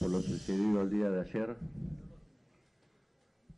por lo sucedido el día de ayer,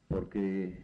porque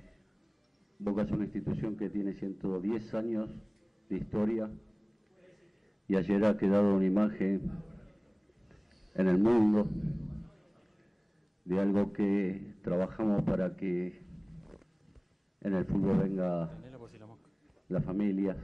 Boca es una institución que tiene 110 años de historia y ayer ha quedado una imagen en el mundo de algo que trabajamos para que en el fútbol venga la familia,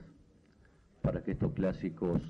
para que estos clásicos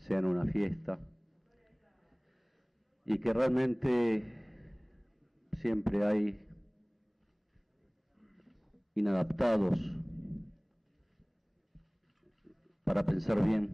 sean una fiesta y que realmente siempre hay inadaptados para pensar bien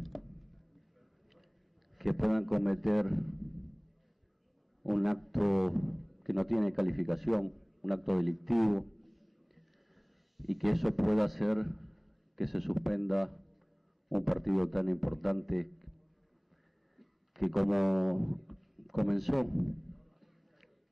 que puedan cometer un acto que no tiene calificación, un acto delictivo, y que eso pueda hacer que se suspenda un partido tan importante que como comenzó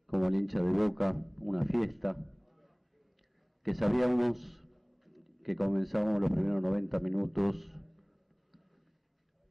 como el hincha de boca, una fiesta, que sabíamos que comenzábamos los primeros 90 minutos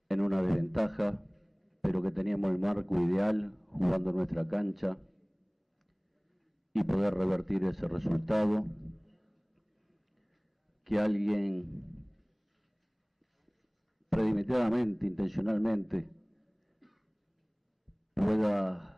en una desventaja, pero que teníamos el marco ideal jugando nuestra cancha y poder revertir ese resultado, que alguien premeditadamente, intencionalmente, pueda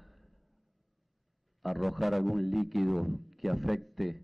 arrojar algún líquido que afecte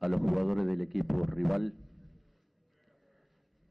a los jugadores del equipo rival.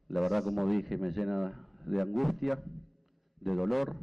La verdad, como dije, me llena de angustia, de dolor,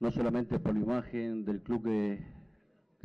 no solamente por la imagen del club que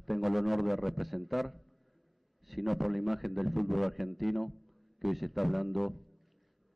tengo el honor de representar, sino por la imagen del fútbol argentino que hoy se está hablando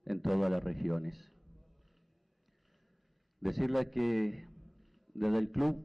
en todas las regiones. Decirles que desde el club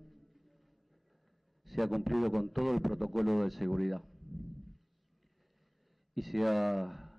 se ha cumplido con todo el protocolo de seguridad. Y se ha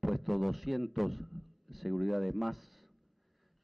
puesto 200 seguridades más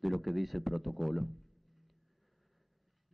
de lo que dice el protocolo,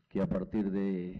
que a partir de,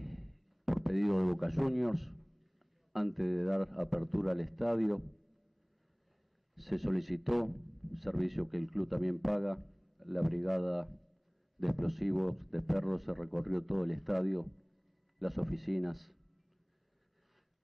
por pedido de Boca Juniors, antes de dar apertura al estadio, se solicitó, servicio que el club también paga, la brigada de explosivos de perros se recorrió todo el estadio, las oficinas,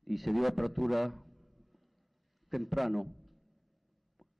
y se dio apertura temprano,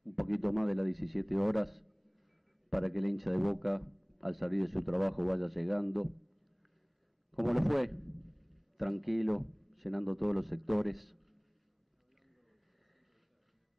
un poquito más de las 17 horas, para que el hincha de Boca, al salir de su trabajo, vaya llegando, como lo fue, tranquilo, llenando todos los sectores,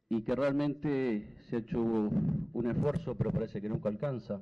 y que realmente se ha hecho un esfuerzo, pero parece que nunca alcanza,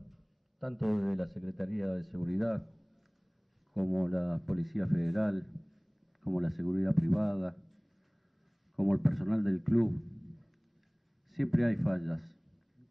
tanto desde la Secretaría de Seguridad como la Policía Federal, como la Seguridad Privada, como el personal del club. Siempre hay fallas.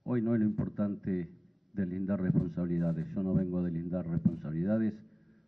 Hoy no es lo importante delindar responsabilidades. Yo no vengo a delindar responsabilidades.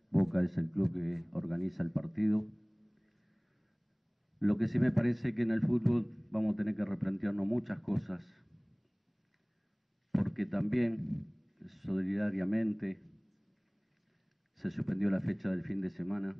Boca es el club que organiza el partido. Lo que sí me parece que en el fútbol vamos a tener que replantearnos muchas cosas, porque también solidariamente se suspendió la fecha del fin de semana,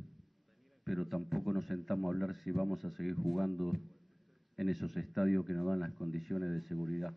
pero tampoco nos sentamos a hablar si vamos a seguir jugando en esos estadios que nos dan las condiciones de seguridad.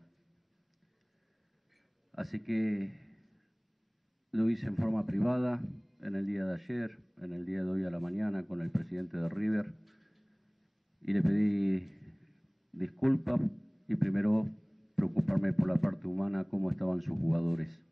Así que lo hice en forma privada en el día de ayer, en el día de hoy a la mañana con el presidente de River y le pedí disculpas y primero preocuparme por la parte humana, cómo estaban sus jugadores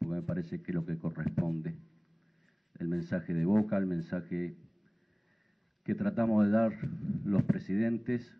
porque me parece que lo que corresponde. El mensaje de Boca, el mensaje que tratamos de dar los presidentes,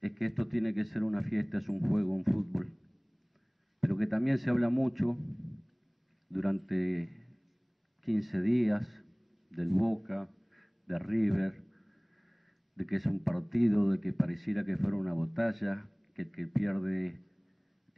es que esto tiene que ser una fiesta, es un juego, un fútbol, pero que también se habla mucho durante 15 días del Boca, de River, de que es un partido, de que pareciera que fuera una batalla, que el que pierde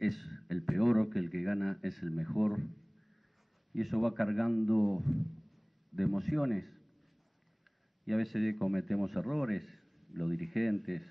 es el peor, que el que gana es el mejor. Y eso va cargando de emociones. Y a veces cometemos errores, los dirigentes,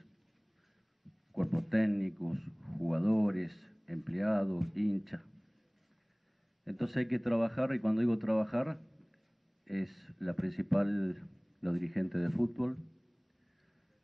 cuerpos técnicos, jugadores, empleados, hinchas. Entonces hay que trabajar, y cuando digo trabajar, es la principal, los dirigentes de fútbol,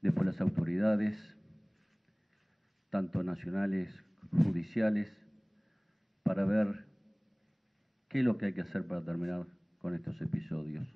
después las autoridades, tanto nacionales judiciales para ver qué es lo que hay que hacer para terminar con estos episodios.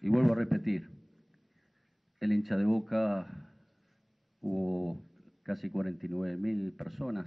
Y vuelvo a repetir, el hincha de Boca hubo casi 49 mil personas.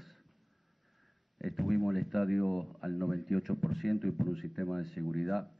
Estuvimos en el estadio al 98% y por un sistema de seguridad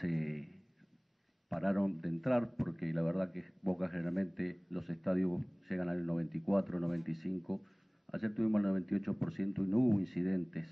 se pararon de entrar porque la verdad que Boca generalmente los estadios llegan al 94, 95. Ayer tuvimos el 98% y no hubo incidentes.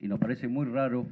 Y nos parece muy raro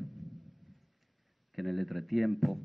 que en el entretiempo,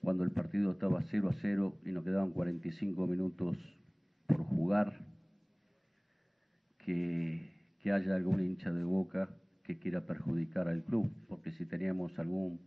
cuando el partido estaba 0 a 0 y nos quedaban 45 minutos por jugar, que, que haya algún hincha de boca que quiera perjudicar al club, porque si teníamos algún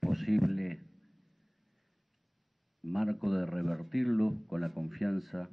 posible marco de revertirlo con la confianza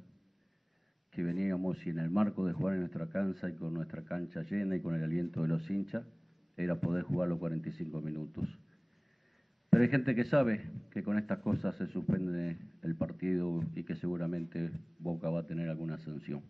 que veníamos y en el marco de jugar en nuestra cancha y con nuestra cancha llena y con el aliento de los hinchas, era poder jugar los 45 minutos. Pero hay gente que sabe que con estas cosas se suspende el partido y que seguramente Boca va a tener alguna sanción.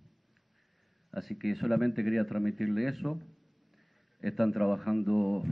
Así que solamente quería transmitirle eso. Están trabajando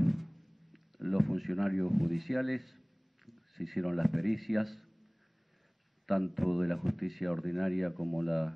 los funcionarios judiciales, se hicieron las pericias, tanto de la justicia ordinaria como la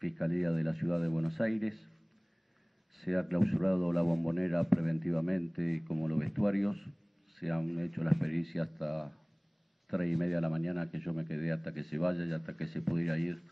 Fiscalía de la Ciudad de Buenos Aires. Se ha clausurado la bombonera preventivamente como los vestuarios. Se han hecho las pericias hasta tres y media de la mañana que yo me quedé hasta que se vaya y hasta que se pudiera ir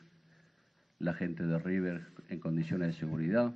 la gente de River en condiciones de seguridad.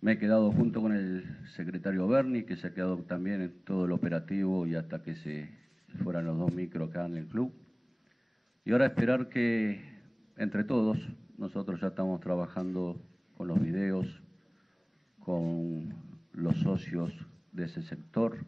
Me he quedado junto con el secretario Berni, que se ha quedado también en todo el operativo y hasta que se fueran los dos micros acá en el club. Y ahora esperar que entre todos, nosotros ya estamos trabajando con los videos, con los socios de ese sector,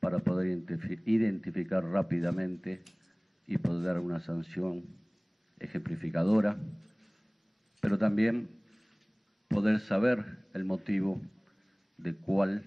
para poder identificar rápidamente y poder dar una sanción ejemplificadora, pero también poder saber el motivo de cuál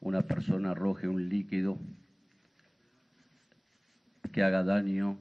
una persona arroje un líquido que haga daño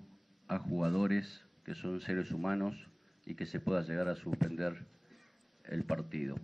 a jugadores que son seres humanos y que se pueda llegar a suspender el partido.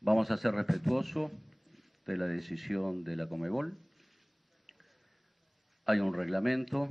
Vamos a ser respetuosos de la decisión de la Comebol. Hay un reglamento,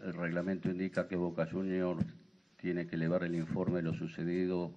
el reglamento indica que Boca Juniors tiene que elevar el informe de lo sucedido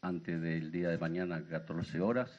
antes del día de mañana, 14 horas.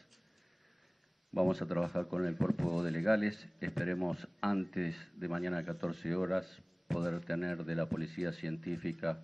Vamos a trabajar con el cuerpo de legales. Esperemos antes de mañana, 14 horas, poder tener de la policía científica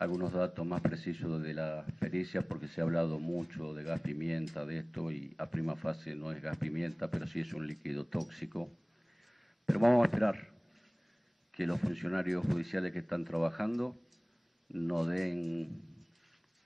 algunos datos más precisos de la pericia, porque se ha hablado mucho de gas pimienta, de esto, y a prima fase no es gas pimienta, pero sí es un líquido tóxico. Pero vamos a esperar que los funcionarios judiciales que están trabajando no den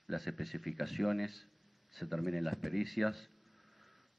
las especificaciones, se terminen las pericias.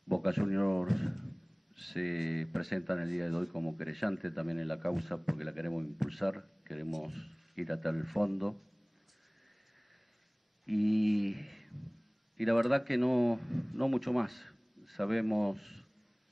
Boca Juniors se presenta en el día de hoy como querellante también en la causa porque la queremos impulsar, queremos ir hasta el fondo. Y, la verdad que no, no mucho más. Sabemos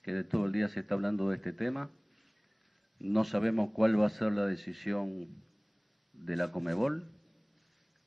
que de todo el día se está hablando de este tema. No sabemos cuál va a ser la decisión de la Comebol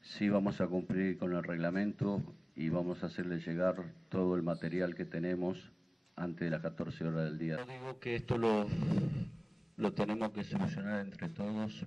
Sí vamos a cumplir con el reglamento y vamos a hacerle llegar todo el material que tenemos antes de las 14 horas del día. Yo digo que esto lo, lo tenemos que solucionar entre todos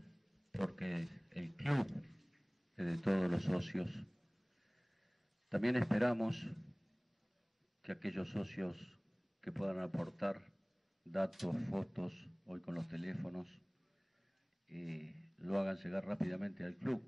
porque el club es de todos los socios. También esperamos que aquellos socios que puedan aportar datos, fotos, hoy con los teléfonos, eh, lo hagan llegar rápidamente al club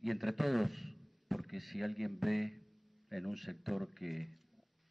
y entre todos, porque si alguien ve en un sector que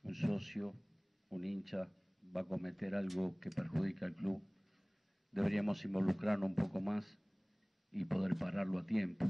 un socio, un hincha, va a cometer algo que perjudica al club, deberíamos involucrarnos un poco más y poder pararlo a tiempo.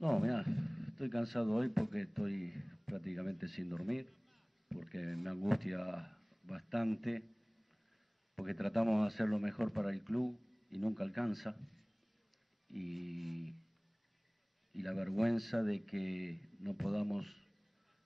No, mira, estoy cansado hoy porque estoy prácticamente sin dormir, porque me angustia bastante, porque tratamos de hacer lo mejor para el club y nunca alcanza. Y, la vergüenza de que no podamos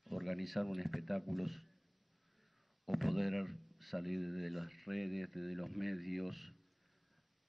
organizar un espectáculo o poder salir de las redes, de los medios,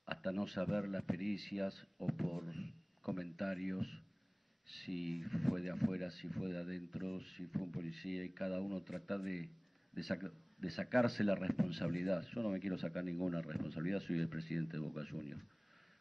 hasta no saber las pericias o por comentarios si fue de afuera, si fue de adentro, si fue un policía y cada uno tratar de, de, sacarse la responsabilidad. Yo no me quiero sacar ninguna responsabilidad, soy el presidente de Boca Juniors.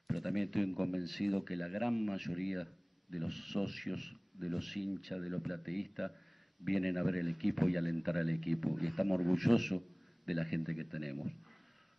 Pero también estoy convencido que la gran mayoría de los socios, de los hinchas, de los plateístas, vienen a ver el equipo y alentar al equipo. Y estamos orgullosos de la gente que tenemos.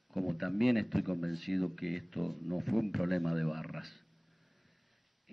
Como también estoy convencido que esto no fue un problema de barras.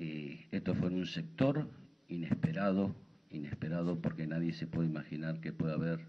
Eh, esto fue en un sector inesperado, inesperado porque nadie se puede imaginar que pueda haber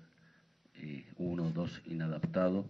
eh, uno o dos inadaptados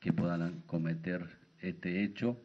que puedan cometer este hecho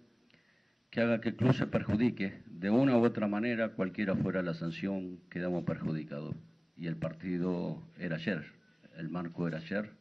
que haga que el club se perjudique. De una u otra manera, cualquiera fuera la sanción, quedamos perjudicados. Y el partido era ayer, el marco era ayer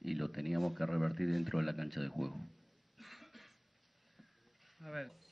y lo teníamos que revertir dentro de la cancha de juego. A ver.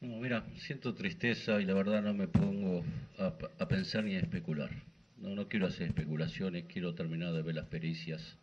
No, mira, siento tristeza y la verdad no me pongo a, pensar ni a especular. No, no quiero hacer especulaciones, quiero terminar de ver las pericias,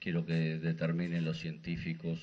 quiero que determinen los científicos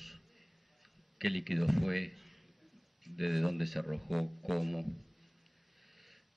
qué líquido fue, desde dónde se arrojó, cómo.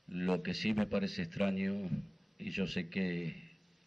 Lo que sí me parece extraño, y yo sé que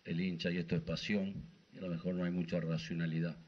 el hincha, y esto es pasión, y a lo mejor no hay mucha racionalidad.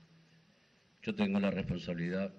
Yo tengo la responsabilidad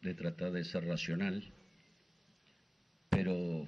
de tratar de ser racional, pero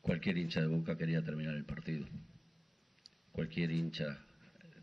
cualquier hincha de Boca quería terminar el partido. Cualquier hincha,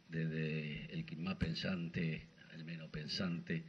desde el más pensante, el menos pensante,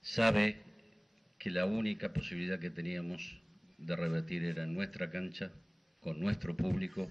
sabe que la única posibilidad que teníamos de revertir era nuestra cancha, con nuestro público,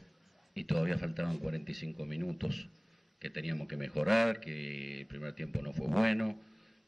y todavía faltaban 45 minutos que teníamos que mejorar, que el primer tiempo no fue bueno,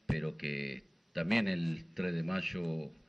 pero que también el 3 de mayo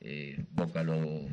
eh, Boca lo,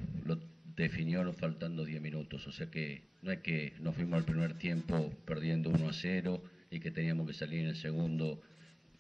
definió faltando 10 minutos, o sea que no es que nos fuimos al primer tiempo perdiendo 1 a 0 y que teníamos que salir en el segundo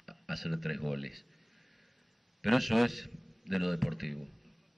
a hacer tres goles. Pero eso es de lo deportivo.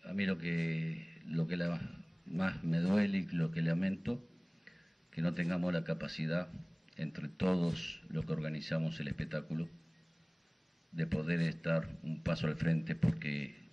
A mí lo que, lo que más me duele y lo que lamento, que no tengamos la capacidad entre todos los que organizamos el espectáculo de poder estar un paso al frente porque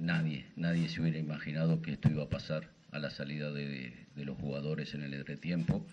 nadie, nadie se hubiera imaginado que esto iba a pasar a la salida de, los jugadores en el entretiempo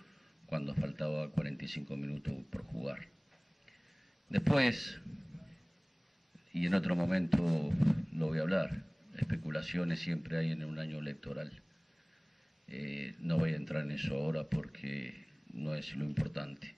cuando faltaba 45 minutos por jugar. Después, y en otro momento lo voy a hablar. Especulaciones siempre hay en un año electoral. Eh, no voy a entrar en eso ahora porque no es lo importante.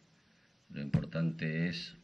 Lo importante es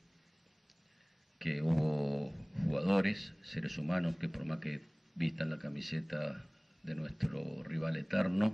que hubo jugadores, seres humanos, que por más que vistan la camiseta de nuestro rival eterno,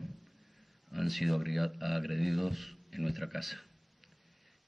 han sido agredidos en nuestra casa.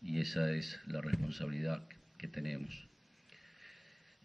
Y esa es la responsabilidad que tenemos.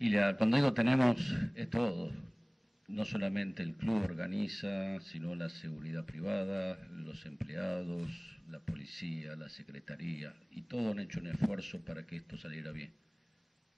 Y cuando digo tenemos, es todo. No solamente el club organiza, sino la seguridad privada, los empleados, la policía, la secretaría, y todos han hecho un esfuerzo para que esto saliera bien.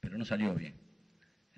Pero no salió bien.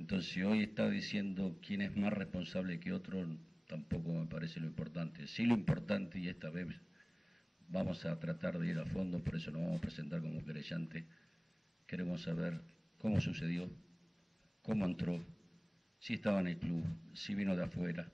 Entonces, si hoy está diciendo quién es más responsable que otro, tampoco me parece lo importante. Sí lo importante, y esta vez vamos a tratar de ir a fondo, por eso nos vamos a presentar como querellante, queremos saber cómo sucedió, cómo entró, si estaba en el club, si vino de afuera,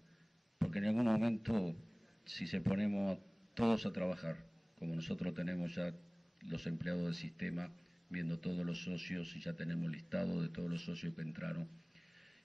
porque en algún momento, si se ponemos todos a trabajar, como nosotros tenemos ya los empleados del sistema, viendo todos los socios y ya tenemos listado de todos los socios que entraron,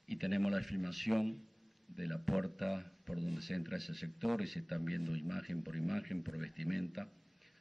y tenemos la filmación de la puerta por donde se entra ese sector y se están viendo imagen por imagen, por vestimenta,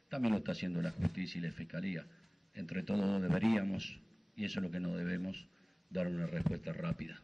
también lo está haciendo la justicia y la fiscalía. Entre todos deberíamos, y eso es lo que no debemos, dar una respuesta rápida.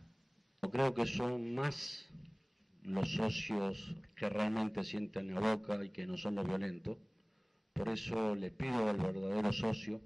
Yo creo que son más los socios que realmente sienten la boca y que no son los violentos. Por eso le pido al verdadero socio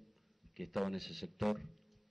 que estaba en ese sector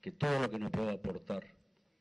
que todo lo que nos pueda aportar,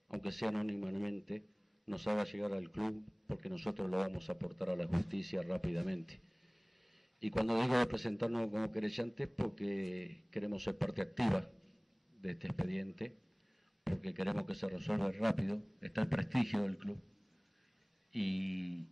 aunque sea anónimamente, nos haga llegar al club porque nosotros lo vamos a aportar a la justicia rápidamente. Y cuando digo presentarnos como querellantes, porque queremos ser parte activa de este expediente porque queremos que se resuelva rápido, está el prestigio del club. Y,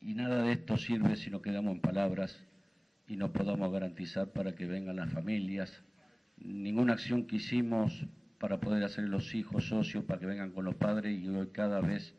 nada de esto sirve si no quedamos en palabras y no podamos garantizar para que vengan las familias. Ninguna acción que hicimos para poder hacer los hijos socios, para que vengan con los padres y hoy cada vez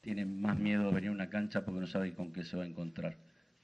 tienen más miedo de venir a una cancha porque no saben con qué se va a encontrar.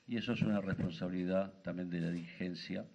Y eso es una responsabilidad también de la dirigencia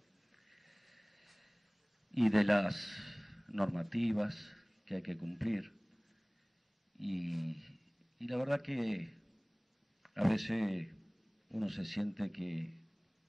y de las normativas que hay que cumplir. Y, la verdad que a veces uno se siente que,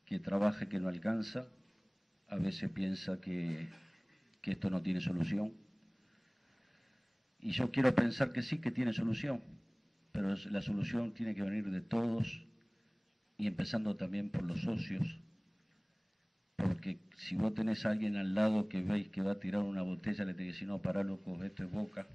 que trabaja que no alcanza, a veces piensa que, que esto no tiene solución. Y yo quiero pensar que sí que tiene solución, pero la solución tiene que venir de todos y empezando también por los socios, porque si vos tenés a alguien al lado que veis que va a tirar una botella, le tenés que decir, no, pará loco, esto es boca,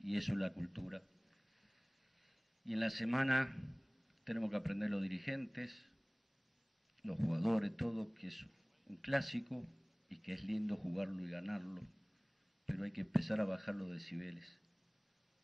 y eso es la cultura. Y en la semana tenemos que aprender los dirigentes, los jugadores, todo, que es un clásico y que es lindo jugarlo y ganarlo, pero hay que empezar a bajar los decibeles,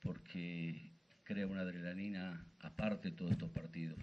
porque crea una adrenalina aparte de todos estos partidos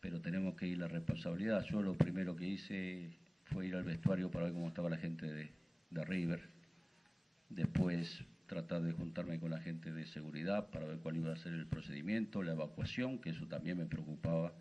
pero tenemos que ir la responsabilidad. Yo lo primero que hice fue ir al vestuario para ver cómo estaba la gente de, River. Después tratar de juntarme con la gente de seguridad para ver cuál iba a ser el procedimiento, la evacuación, que eso también me preocupaba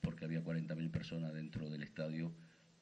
porque había 40.000 personas dentro del estadio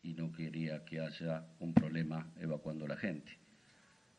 y no quería que haya un problema evacuando a la gente.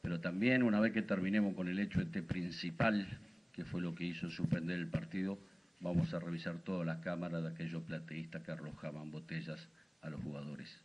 Pero también una vez que terminemos con el hecho este principal, que fue lo que hizo suspender el partido, vamos a revisar todas las cámaras de aquellos plateístas que arrojaban botellas a los jugadores.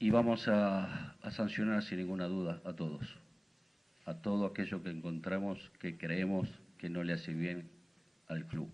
Y vamos a, sancionar sin ninguna duda a todos, a todo aquello que encontramos que creemos que no le hace bien al club.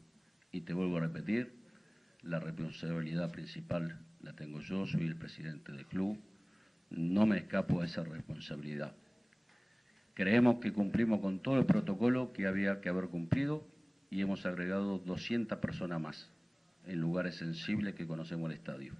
Y te vuelvo a repetir, la responsabilidad principal la tengo yo, soy el presidente del club, no me escapo a esa responsabilidad. Creemos que cumplimos con todo el protocolo que había que haber cumplido y hemos agregado 200 personas más en lugares sensibles que conocemos el estadio.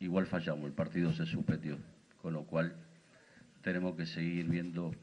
Igual fallamos, el partido se suspendió, con lo cual tenemos que seguir viendo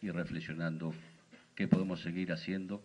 y reflexionando qué podemos seguir haciendo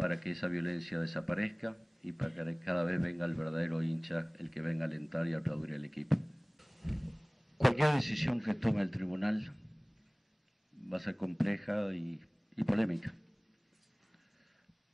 para que esa violencia desaparezca y para que cada vez venga el verdadero hincha, el que venga a alentar y aplaudir al equipo. Cualquier decisión que tome el tribunal va a ser compleja y polémica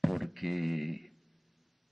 porque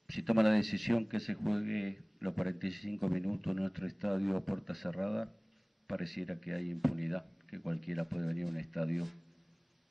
si toma la decisión que se juegue los 45 minutos en nuestro estadio a puerta cerrada, pareciera que hay impunidad, que cualquiera puede venir a un estadio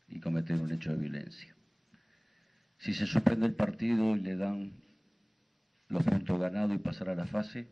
y cometer un hecho de violencia. Si se suspende el partido y le dan los puntos ganados y pasar a la fase,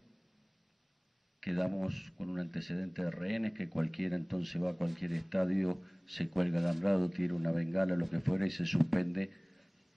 quedamos con un antecedente de rehenes que cualquiera entonces va a cualquier estadio, se cuelga el alambrado, tira una bengala, lo que fuera y se suspende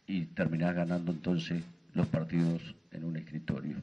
y terminar ganando entonces los partidos en un escritorio.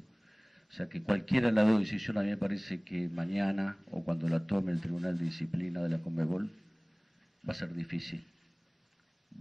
O sea que cualquiera de las dos decisiones a mí me parece que mañana o cuando la tome el Tribunal de Disciplina de la Conmebol va a ser difícil.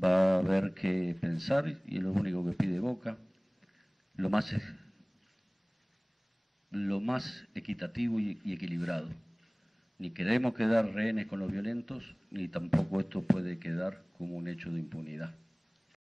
Va a haber que pensar y lo único que pide Boca, lo más, equitativo y equilibrado. Ni queremos quedar rehenes con los violentos, ni tampoco esto puede quedar como un hecho de impunidad.